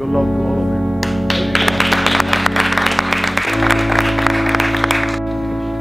Good luck to all of you.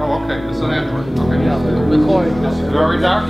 Oh, okay. It's an Android. Okay. Very dark.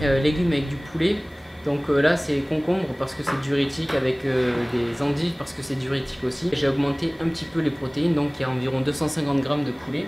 Légumes avec du poulet. Donc euh, là c'est concombre parce que c'est diurétique avec euh, des endives parce que c'est diurétique aussi. J'ai augmenté un petit peu les protéines donc il y a environ 250 grammes de poulet.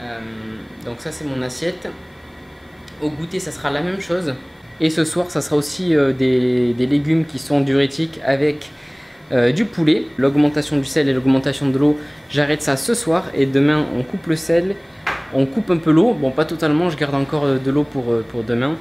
Euh, donc ça c'est mon assiette. Au goûter ça sera la même chose. Et ce soir ça sera aussi des, des légumes qui sont diurétiques avec euh, du poulet. L'augmentation du sel et l'augmentation de l'eau j'arrête ça ce soir et demain on coupe le sel. On coupe un peu l'eau, bon pas totalement, je garde encore euh, de l'eau pour, euh, pour demain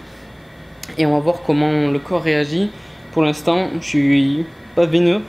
et on va voir comment le corps réagit. Pour l'instant, je suis pas veineux,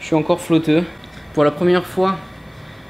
je suis encore flotteux. Pour la première fois,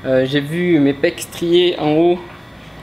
j'ai vu mes pecs striés en haut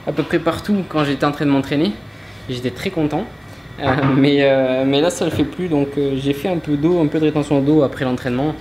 à peu près partout quand j'étais en train de m'entraîner. J'étais très content. Euh, mais, euh, mais là, ça le fait plus. Donc, euh, j'ai fait un peu d'eau, un peu de rétention d'eau après l'entraînement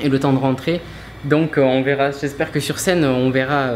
et le temps de rentrer. Donc, on verra. J'espère que sur scène, on verra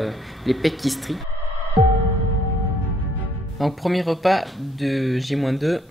les pecs qui. Donc premier repas de J-2,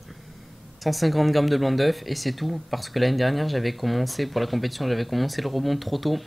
150 grammes de blanc d'œuf et c'est tout parce que l'année dernière j'avais commencé pour la compétition j'avais commencé le rebond trop tôt.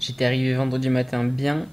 J'étais arrivé vendredi matin bien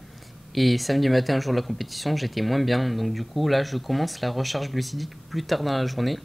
et samedi matin jour de la compétition j'étais moins bien donc du coup là je commence la recharge glucidique plus tard dans la journée.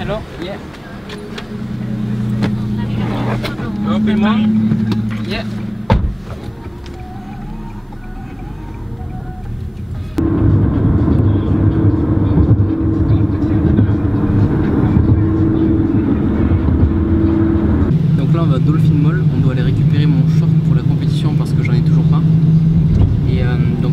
Alors yeah. Yeah.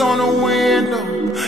On the window.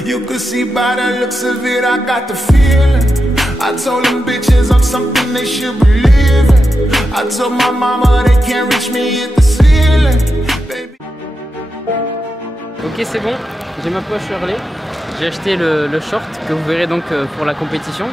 You could see by the looks of it, I got the feeling. I told them bitches I'm something they should believe in. I told my mama they can't reach me at the ceiling. Baby. Ok c'est bon, j'ai ma poche Hurley. J'ai acheté le, le short que vous verrez donc euh, pour la compétition.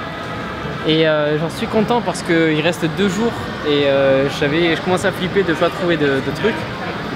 Et euh, j'en suis content parce qu'il reste deux jours et euh, je commence à flipper de ne pas trouver de, de trucs.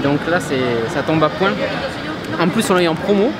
Donc là ça tombe à point. En plus on l'a eu en promo,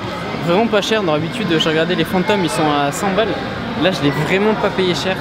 vraiment pas cher. Dans l'habitude j'ai regardé les fantômes, ils sont à 100 balles. Là je l'ai vraiment pas payé cher,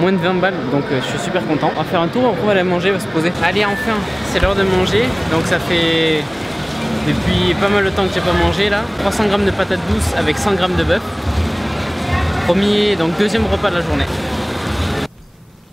moins de 20 balles. Donc euh, je suis super content. On va faire un tour, on va aller manger, on va se poser. Allez enfin, c'est l'heure de manger. Donc ça fait depuis pas mal de temps que j'ai pas mangé là. 300 grammes de patates douces avec 100 grammes de bœuf. Premier, donc deuxième repas de la journée.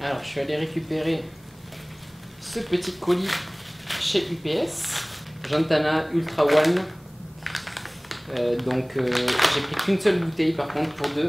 Alors je suis allé récupérer ce petit colis chez UPS. Jantana Ultra One. Euh, donc euh, j'ai pris qu'une seule bouteille par contre pour deux.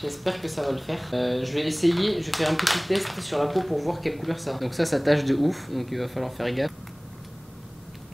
J'espère que ça va le faire. Euh, je vais essayer, je vais faire un petit test sur la peau pour voir quelle couleur ça a. Donc ça, ça tâche de ouf, donc il va falloir faire gaffe.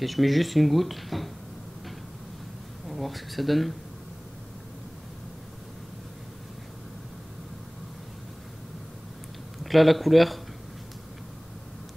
Ok, je mets juste une goutte. On va voir ce que ça donne. Donc là, la couleur.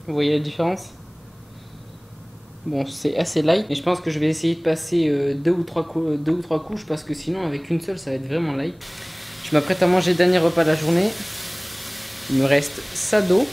Vous voyez la différence? Bon, c'est assez light, mais je pense que je vais essayer de passer euh, deux, ou trois cou- deux ou trois couches parce que sinon, avec une seule, ça va être vraiment light. Je m'apprête à manger le dernier repas de la journée. Il me reste ça d'eau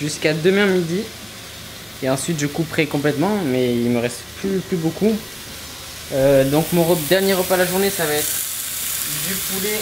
jusqu'à demain midi. Et ensuite, je couperai complètement, mais il me reste plus, plus beaucoup. Euh, donc, mon dernier repas de la journée, ça va être du poulet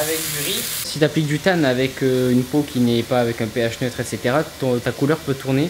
avec du riz. Si tu appliques du tan avec euh, une peau qui n'est pas avec un pH neutre, etc., ta couleur peut tourner.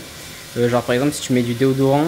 Euh, genre, par exemple, si tu mets du déodorant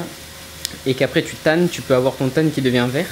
et qu'après tu tannes, tu peux avoir ton tan qui devient vert.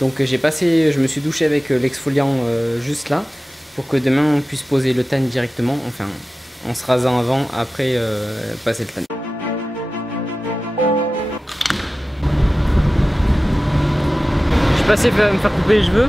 Donc, euh, j'ai passé, je me suis douché avec euh, l'exfoliant juste là pour que demain on puisse poser le tan directement. Enfin, en se rasant avant, après passer le tan. Je suis passé me faire couper les cheveux.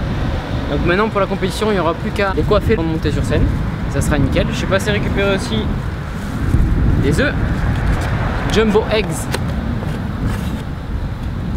Donc maintenant pour la compétition, il n'y aura plus qu'à les coiffer pour monter sur scène. Ça sera nickel. Je suis passé récupérer aussi des œufs. Jumbo Eggs.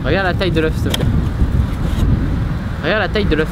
Regarde la taille de l'œuf, s'il te plaît. Regarde la taille de l'œuf.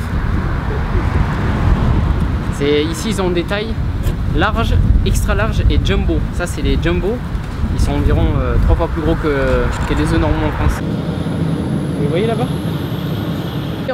Ici ils ont des tailles larges, extra larges et jumbo. Ça c'est les jumbo. Ils sont environ euh, trois fois plus gros que, que des œufs normaux en France. Vous voyez là-bas?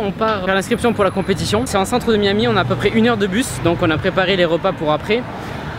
On part à l'inscription pour la compétition. C'est en centre de Miami, on a à peu près une heure de bus, donc on a préparé les repas pour après.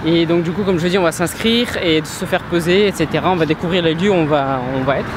Et donc du coup, comme je dis, on va s'inscrire et se faire peser, etc. On va découvrir les lieux où on va, on va être.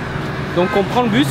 Donc on prend le bus.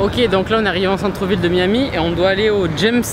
Ok, donc là on arrive en centre-ville de Miami et on doit aller au James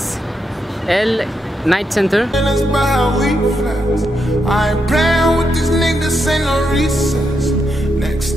L. Night Center.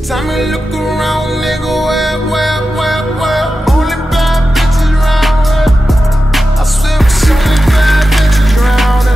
I time look around, nigga, where, where, where, where? Only bad bitches round. I swear it's only bad bitches round.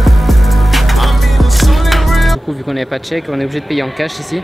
I mean, it's only real. Du coup, vu qu'on n'avait pas de chèque, on est obligé de payer en cash ici.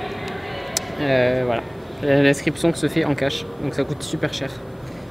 Euh, voilà. L'inscription se fait en cash, donc ça coûte super cher.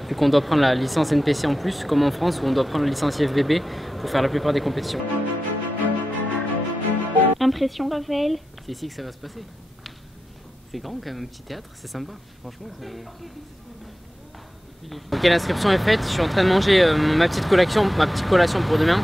Vu qu'on doit prendre la licence NPC en plus, comme en France où on doit prendre la licence IFBB pour faire la plupart des compétitions. Impression, Raphaël C'est ici que ça va se passer. C'est grand quand même, un petit théâtre, c'est sympa, franchement. Ok, l'inscription est faite, je suis en train de manger euh, ma petite collation, ma petite collation pour demain.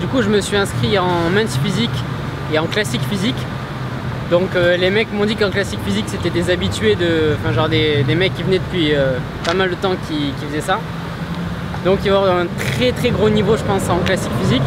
Du coup, je me suis inscrit en men's physique et en classique physique. Donc euh, les mecs m'ont dit qu'en classique physique c'était des habitués de. Enfin genre des, mecs qui venaient depuis euh, pas mal de temps qui, faisaient ça. Donc il va y avoir un très très gros niveau je pense en classique physique.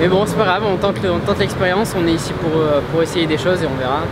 Mais bon c'est pas grave, on tente, l'expérience, on est ici pour, pour essayer des choses et on verra.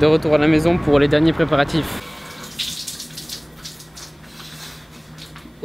De retour à la maison pour les derniers préparatifs.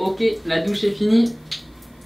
Ok, la douche est finie.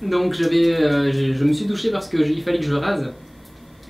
Donc euh, je, je me suis douché parce qu'il fallait que je rase.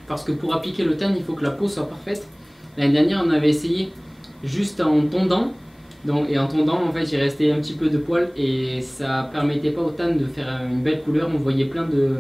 Parce que pour appliquer le tan, il faut que la peau soit parfaite. L'année dernière, on avait essayé juste en tondant. Donc, et en tondant, en fait, il restait un petit peu de poils et ça permettait pas au tan de faire une belle couleur. On voyait plein de,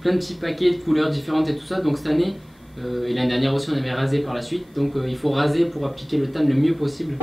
plein de petits paquets de couleurs différentes et tout ça. Donc cette année, euh, et l'année dernière aussi, on avait rasé par la suite. Donc euh, il faut raser pour appliquer le tan le mieux possible.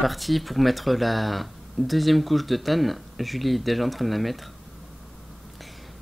Parti pour mettre la deuxième couche de tan. Julie est déjà en train de la mettre.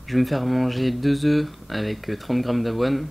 Je vais me faire manger deux œufs avec euh, 30 g d'avoine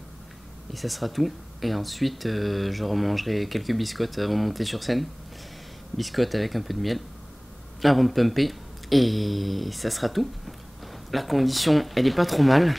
et ça sera tout. Et ensuite, euh, je remangerai quelques biscottes avant de monter sur scène. Biscottes avec un peu de miel avant de pumper. Et ça sera tout. La condition, elle est pas trop mal.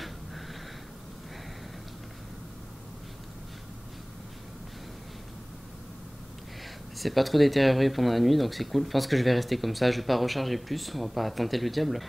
C'est pas trop détérioré pendant la nuit, donc c'est cool. Je pense que je vais rester comme ça. Je vais pas recharger plus. On va pas tenter le diable.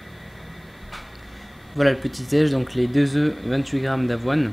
Voilà le petit déj, donc les deux œufs, 28 grammes d'avoine.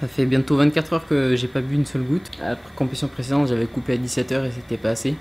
Ça fait bientôt 24 heures que j'ai pas bu une seule goutte. À la compétition précédente, j'avais coupé à 17h et c'était pas assez.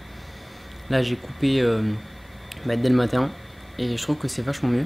Là, j'ai coupé euh, bah, dès le matin et je trouve que c'est vachement mieux.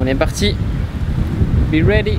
On est parti. Be ready.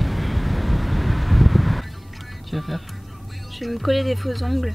Tu vas faire Je vais me coller des faux ongles.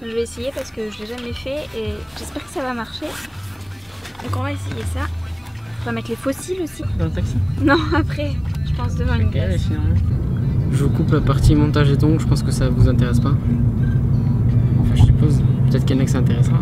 Je vais essayer parce que je l'ai jamais fait et j'espère que ça va marcher. Donc on va essayer ça. On va mettre les fossiles aussi. dans le taxi Non, après, je pense devant une glace. Je vous coupe la partie montage et ongles, je pense que ça vous intéresse pas. Enfin, je suppose. Peut-être qu'il y en a que ça intéressera.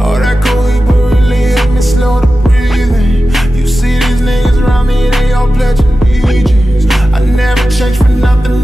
All that Cohiba really helped me slow the breathing. You see these niggas around me, they all pledge allegiance. I never change for nothing, nigga,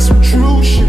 that's some true shit.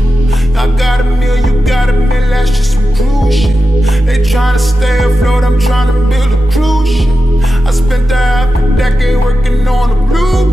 I got a meal, you got a meal, that's just some cruise shit. They tryna stay afloat, I'm tryna build a cruise ship. I spent the half a decade working on a blueprint.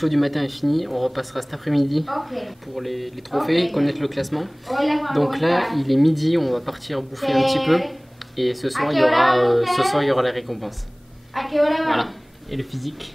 Show du matin est fini, on repassera cet après-midi pour les, les trophées, connaître le classement. Donc là, il est midi, on va partir bouffer un petit peu. Et ce soir, il y aura, euh, ce soir, il y aura les récompenses. Voilà. Et le physique.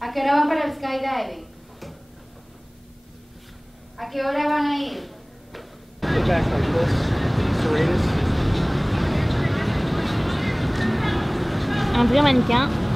¿A qué hora van para el skydiving? ¿A qué hora van a ir? Un vrai mannequin.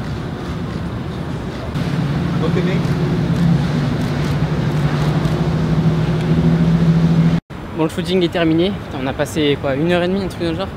Bon, le shooting est terminé. On a passé quoi, une heure et demie, un truc genre,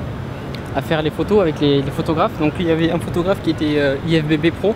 à faire les photos avec les, photographes. Donc, il y avait un photographe qui était euh, IFBB Pro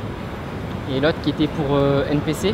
et l'autre qui était pour euh, NPC.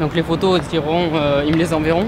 Donc, les photos, ils, iront, euh, ils me les enverront.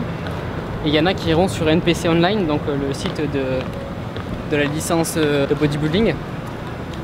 Et il y en a qui iront sur NPC Online, donc le site de, la licence de bodybuilding.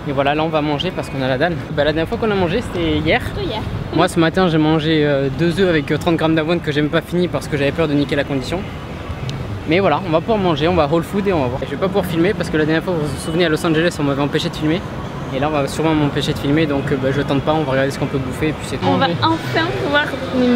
Et voilà, là on va manger parce qu'on a la dalle. Bah, la dernière fois qu'on a mangé, c'était hier. Moi ce matin j'ai mangé euh, deux œufs avec euh, 30 grammes d'avoine que j'ai même pas fini parce que j'avais peur de niquer la condition. Mais voilà, on va pouvoir manger, on va whole food et on va voir. Et je vais pas pouvoir filmer parce que la dernière fois, vous vous souvenez, à Los Angeles, on m'avait empêché de filmer. Et là, on va sûrement m'empêcher de filmer, donc euh, bah, je tente pas, on va regarder ce qu'on peut bouffer et puis c'est tout. On va enfin pouvoir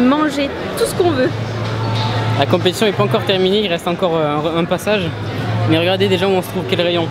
manger tout ce qu'on veut. La compétition est pas encore terminée, il reste encore euh, un, un passage. Mais regardez déjà où on se trouve, quel rayon.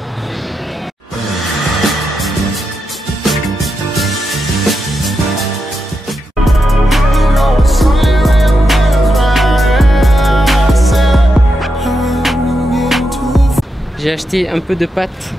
J'ai acheté un peu de pâtes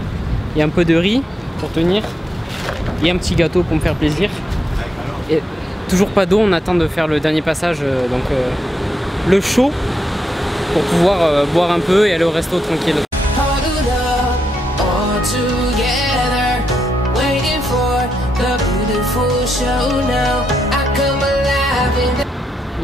et un peu de riz pour tenir et un petit gâteau pour me faire plaisir. Et toujours pas d'eau, on attend de faire le dernier passage, euh, donc euh, le chaud pour pouvoir euh, boire un peu et aller au resto tranquille.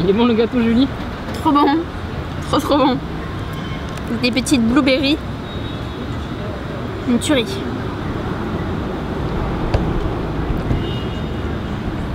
Il est bon le gâteau Julie? Trop bon. Trop trop bon. Des petites blueberries. Une tuerie.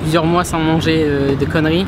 Plusieurs mois sans manger euh, de conneries.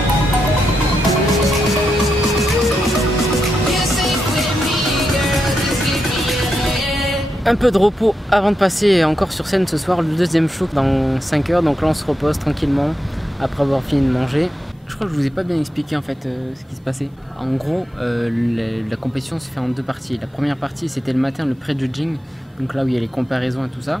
Un peu de repos avant de passer encore sur scène ce soir, le deuxième show dans 5 heures. Donc là on se repose tranquillement après avoir fini de manger. Je crois que je vous ai pas bien expliqué en fait euh, ce qui se passait. En gros, euh, la, compétition se fait en deux parties. La première partie c'était le matin, le pré-judging, donc là où il y a les comparaisons et tout ça.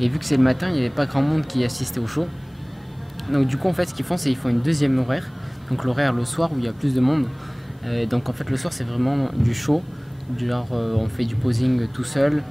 Et vu que c'est le matin, il n'y avait pas grand monde qui assistait au show. Donc du coup en fait ce qu'ils font c'est qu'ils font une deuxième horaire. Donc l'horaire le soir où il y a plus de monde. Euh, donc en fait le soir c'est vraiment du show. Genre on fait du posing tout seul.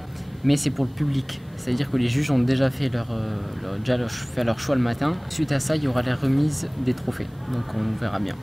Mais c'est pour le public. C'est-à-dire que les juges ont déjà fait leur, euh, leur- déjà leur- fait leur choix le matin. Suite à ça, il y aura la remise des trophées. Donc on verra bien.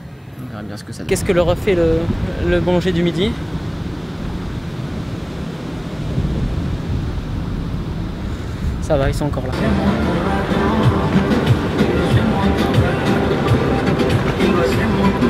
On verra bien ce que ça donne. Qu'est-ce que leur a fait le, le manger du midi? Ça va, ils sont encore là.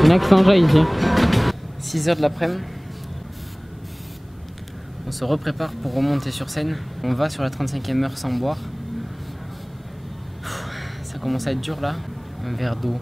Un accent ici. 6h de l'après-midi. On se reprépare pour remonter sur scène. On va sur la 35e heure sans boire. Ça commence à être dur là. Un verre d'eau.